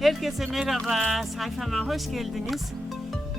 Herkese merhaba, sayfama hoş geldiniz.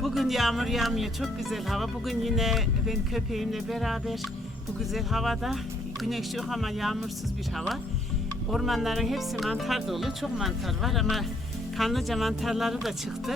Bugün yağmur yağmıyor, çok güzel hava. Bugün yine ben köpeğimle beraber bu güzel havada, güneş yok ama yağmursuz bir hava. Ormanların hepsi mantar dolu, çok mantar var ama kanlıca mantarları da çıktı.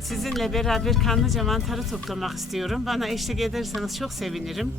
Sizinle beraber kanlıca mantarı toplamak istiyorum. Bana eşlik ederseniz çok sevinirim.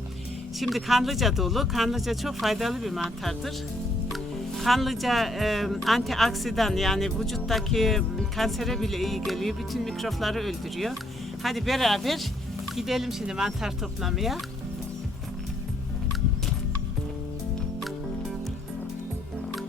Şimdi kanlıca dolu, kanlıca çok faydalı bir mantardır. Kanlıca e, antioksidan yani vücuttaki kansere bile iyi geliyor. Bütün mikropları öldürüyor. Hadi beraber gidelim şimdi mantar toplamaya.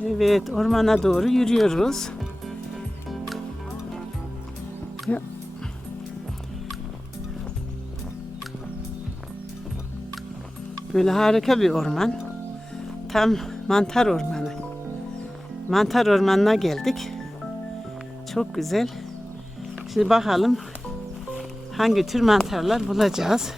Evet, ormana doğru yürüyoruz. Böyle harika bir orman. Tam mantar ormanı. Mantar ormanına geldik. Çok güzel. Şimdi bakalım hangi tür mantarlar bulacağız.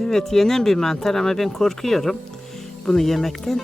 Evet yenen bir mantar ama ben korkuyorum bunu yemekten.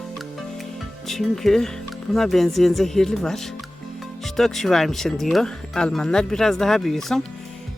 Çünkü buna benzeyen zehirli var. Stockschwalmchen diyor Almanlar. Biraz daha büyüsün.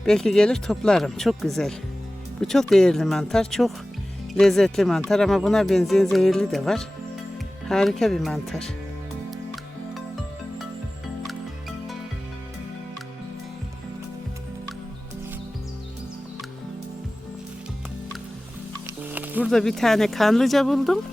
Belki gelir toplarım. Çok güzel. Bu çok değerli mantar. Çok lezzetli mantar ama buna benzeyen zehirli de var. Harika bir mantar. Burada bir tane kanlıca buldum.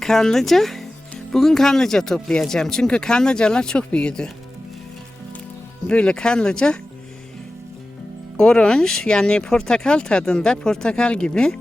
Kanlıca. Bugün kanlıca toplayacağım. Çünkü kanlıcalar çok büyüdü. Böyle kanlıca oranj yani portakal tadında portakal gibi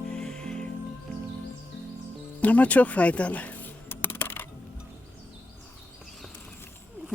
ama çok faydalı.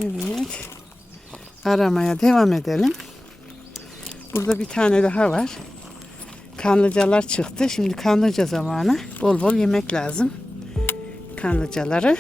Evet. Aramaya devam edelim. Burada bir tane daha var. Kanlıcalar çıktı. Şimdi kanlıca zamanı. Bol bol yemek lazım. Kanlıcaları.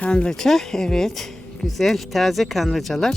Kanlıca evet. Güzel taze kanlıcalar.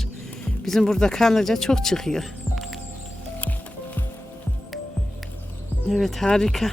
Bizim burada kanlıca çok çıkıyor. Evet harika.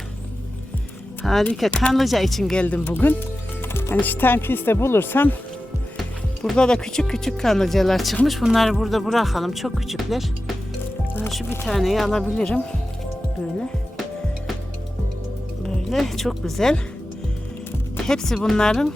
Harika. Kanlıca için geldim bugün. Hani Steinpils'te bulursam burada da küçük küçük kanlıcalar çıkmış. Bunları burada bırakalım. Çok küçükler. Daha şu bir taneyi alabilirim. Böyle. Böyle çok güzel. Hepsi bunların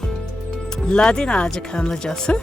ladin ağacı kanlıcası.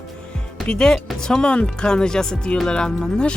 Bir de somon kanlıcası diyorlar Almanlar.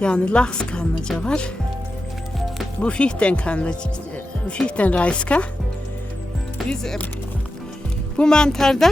Yani laks kanlıca var. Bu fichten kanlıca, fichten raiska. Biz bu mantarda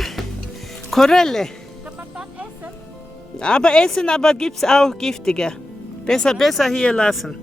essen? Aber essen aber gibt's auch giftige. Besser besser hier lassen.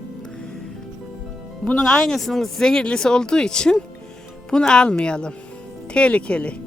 Bunun aynısının zehirlisi olduğu için bunu almayalım. Tehlikeli.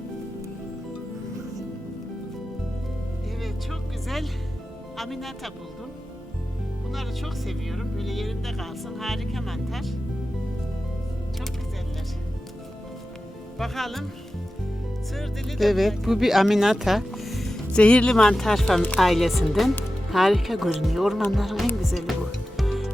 Aminata buldum. Bunları çok seviyorum. Böyle yerinde kalsın. Harika mantar. Çok güzeller. Bakalım. Sığır dili de Evet bu bir aminata. Zehirli mantar ailesinden. Harika görünüyor. Ormanların en güzeli bu.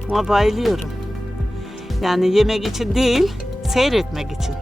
Buna bayılıyorum. Yani yemek için değil, seyretmek için.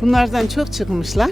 Bunlardan çok çıkmışlar.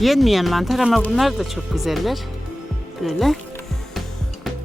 Yenmeyen mantar ama bunlar da çok güzeller. Böyle.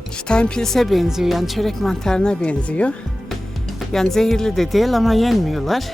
Steinpilz'e benziyor. Yani çörek mantarına benziyor. Yani zehirli de değil ama yenmiyorlar.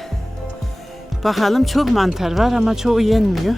Bakalım çok mantar var ama çoğu yenmiyor.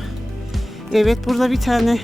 Evet burada bir tane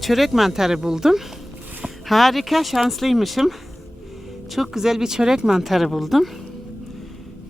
çörek mantarı buldum. Harika şanslıymışım. Çok güzel bir çörek mantarı buldum.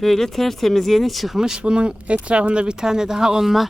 Böyle tertemiz yeni çıkmış. Bunun etrafında bir tane daha olma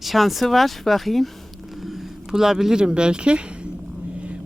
şansı var. Bakayım. Bulabilirim belki.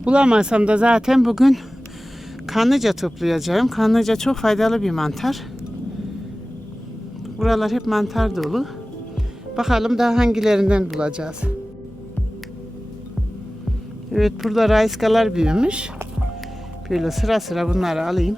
Bulamazsam da zaten bugün kanlıca toplayacağım. Kanlıca çok faydalı bir mantar. Buralar hep mantar dolu. Bakalım daha hangilerinden bulacağız. Evet burada raiskalar büyümüş. Böyle sıra sıra bunları alayım.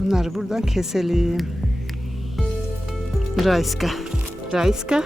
Bunları buradan keselim. Raiska. Raiska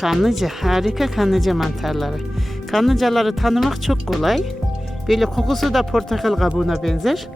Kanlıca, harika kanlıca mantarları. Kanlıcaları tanımak çok kolay. Böyle kokusu da portakal kabuğuna benzer.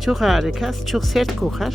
Çok harika, çok sert kokar.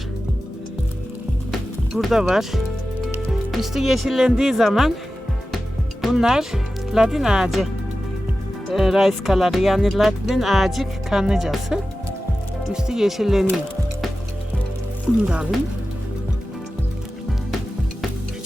Burada var. Üstü yeşillendiği zaman bunlar ladin ağacı e, raiskaları yani ladin ağacı kanlıcası. Üstü yeşilleniyor. Bunu da alayım.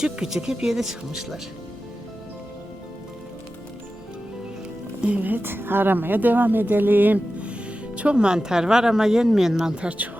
Küçük küçük hep yeni çıkmışlar. Evet, aramaya devam edelim. Çok mantar var ama yenmeyen mantar çok.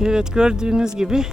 Evet, gördüğünüz gibi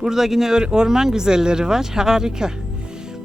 burada yine or- orman güzelleri var. Harika.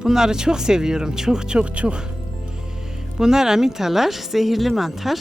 Bunları çok seviyorum. Çok çok çok. Bunlar amitalar, zehirli mantar.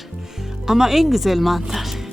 Ama en güzel mantar.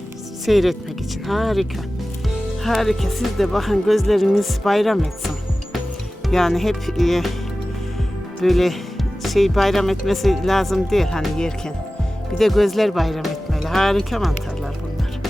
Seyretmek için harika. Harika. Siz de bakın gözleriniz bayram etsin. Yani hep e, böyle şey bayram etmesi lazım değil hani yerken. Bir de gözler bayram etmeli. Harika mantarlar bunlar.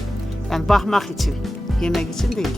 Yani bakmak için, yemek için değil.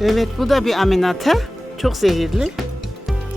Evet bu da bir aminata. Çok zehirli.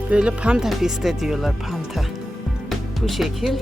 Böyle panta piste diyorlar panta. Bu şekil.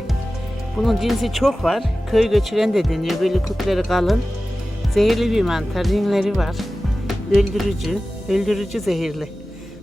Bunun cinsi çok var. Köy göçüren de deniyor. Böyle küpleri kalın. Zehirli bir mantar. Ringleri var. Öldürücü. Öldürücü zehirli.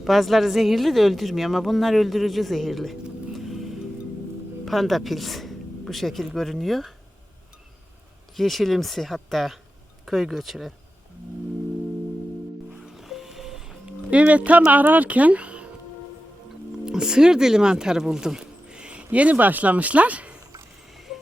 Bazıları zehirli de öldürmüyor ama bunlar öldürücü zehirli. Panda pils. Bu şekil görünüyor. Yeşilimsi hatta köy göçüren. Evet tam ararken sığır dili mantarı buldum. Yeni başlamışlar.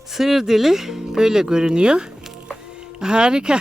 Sığır dili böyle görünüyor. Harika.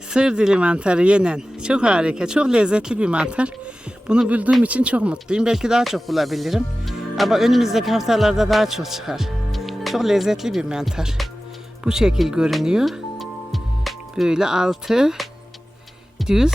Sığır dili mantarı yenen. Çok harika. Çok lezzetli bir mantar. Bunu bildiğim için çok mutluyum. Belki daha çok bulabilirim. Ama önümüzdeki haftalarda daha çok çıkar. Çok lezzetli bir mantar. Bu şekil görünüyor. Böyle altı düz.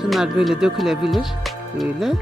Şunlar böyle dökülebilir. Böyle.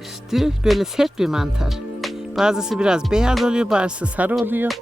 Üstü böyle sert bir mantar. Bazısı biraz beyaz oluyor, bazısı sarı oluyor.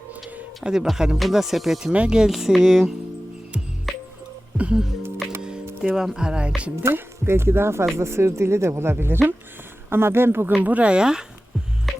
Hadi bakalım bu da sepetime gelsin. Devam arayayım şimdi. Belki daha fazla sığır dili de bulabilirim. Ama ben bugün buraya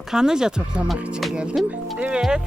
kanlıca toplamak için geldim. Evet.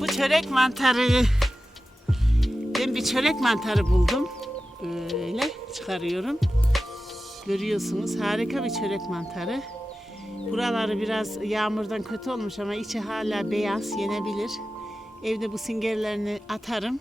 Bu çörek mantarı ben bir çörek mantarı buldum. Böyle çıkarıyorum. Görüyorsunuz harika bir çörek mantarı. Buraları biraz yağmurdan kötü olmuş ama içi hala beyaz yenebilir. Evde bu singerlerini atarım.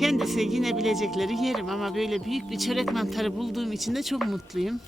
Kendisi yine bilecekleri yerim ama böyle büyük bir çörek mantarı bulduğum için de çok mutluyum.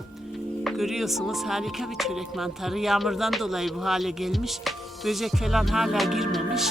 Görüyorsunuz harika bir çörek mantarı. Yağmurdan dolayı bu hale gelmiş. Böcek falan hala girmemiş.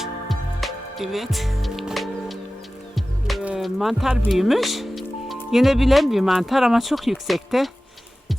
Evet. Ee, mantar büyümüş. Yenebilen bir mantar ama çok yüksekte.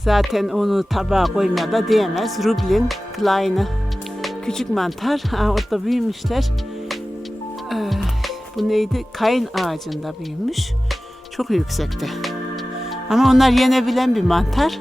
Zaten onu tabağa koymaya da değmez. Rublin, Klein'ı. Küçük mantar. Orada büyümüşler. Ee, bu neydi? Kayın ağacında büyümüş. Çok yüksekte. Ama onlar yenebilen bir mantar.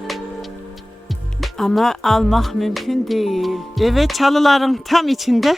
Ama almak mümkün değil. Evet çalıların tam içinde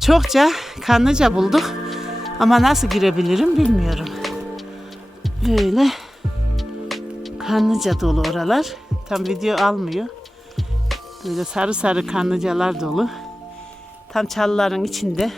çokça kanlıca bulduk. Ama nasıl girebilirim bilmiyorum. Böyle kanlıca dolu oralar. Tam video almıyor. Böyle sarı sarı kanlıcalar dolu. Tam çalıların içinde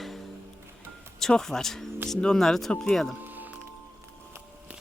çok var. Şimdi onları toplayalım.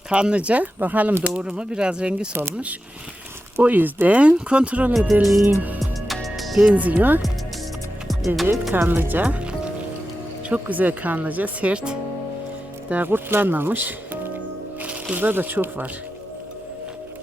Kanlıca bakalım doğru mu? Biraz rengi solmuş. O yüzden kontrol edelim. Benziyor. Evet kanlıca. Çok güzel kanlıca. Sert. Daha kurtlanmamış. Burada da çok var.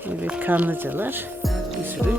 Evet kanlıcalar. Bir sürü.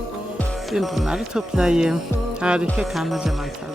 Ben bunları toplayayım. Harika kanlıca mantarlar.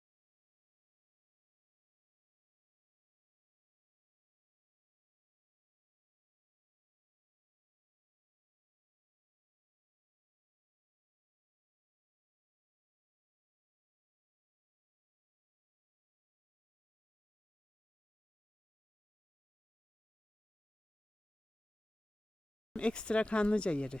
Ekstra kanlıca yeri.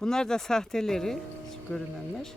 Bunlar da sahteleri, şu görünenler.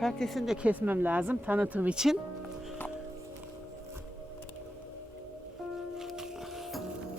Sahtesini de kesmem lazım tanıtım için.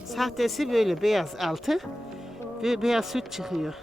Sahtesi böyle beyaz altı ve beyaz süt çıkıyor.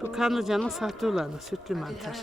Bu kanlıcanın sahte olanı, sütlü mantar.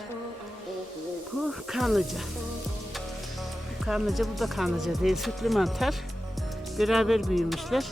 Bu kanlıca. Bu kanlıca, bu da kanlıca değil, sütlü mantar. Beraber büyümüşler.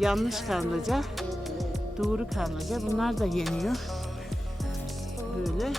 Yanlış kanlıca, doğru kanlıca. Bunlar da yeniyor. Böyle.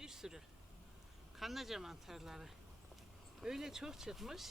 Bir sürü kanlıca mantarları. Öyle çok çıkmış.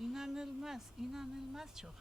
İnanılmaz, inanılmaz çok.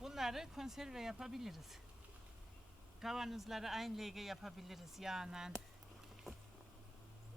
Bunları konserve yapabiliriz. Kavanozları aynı lege yapabiliriz yağla.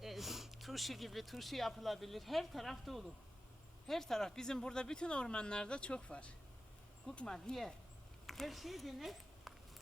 E, turşu gibi turşu yapılabilir. Her taraf dolu. Her taraf. Bizim burada bütün ormanlarda çok var. Mal hier. Her şey denir.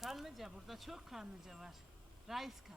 Kanlıca burada çok kanlıca var. Raiska.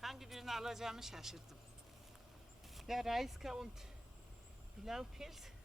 Hangi birini alacağımı şaşırdım. Ya Raiska und Blaupilz.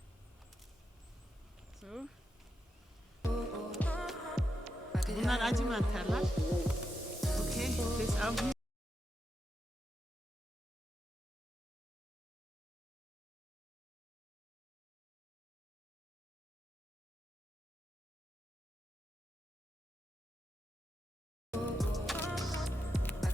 So. Bunlar acı mantarlar. Okay, das auch hier.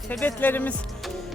Sepetlerimiz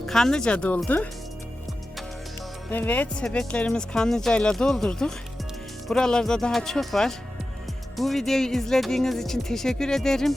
kanlıca doldu. Evet, sepetlerimiz kanlıcayla doldurduk. Buralarda daha çok var. Bu videoyu izlediğiniz için teşekkür ederim.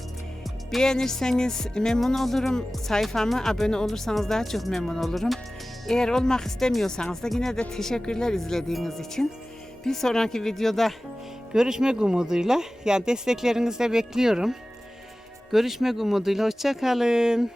Beğenirseniz memnun olurum. Sayfama abone olursanız daha çok memnun olurum. Eğer olmak istemiyorsanız da yine de teşekkürler izlediğiniz için. Bir sonraki videoda görüşmek umuduyla, yani desteklerinizi de bekliyorum. Görüşmek umuduyla, hoşça kalın.